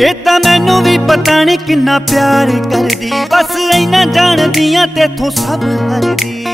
ਇਹ ਤਾਂ ਮੈਨੂੰ ਵੀ ਪਤਾ ਨਹੀਂ ਕਿੰਨਾ ਪਿਆਰ ਕਰਦੀ। ਬਸ ਇੰਨਾ ਜਾਣਦੀਆਂ ਤੇਥੋਂ ਸਭ ਹਰਦੀ।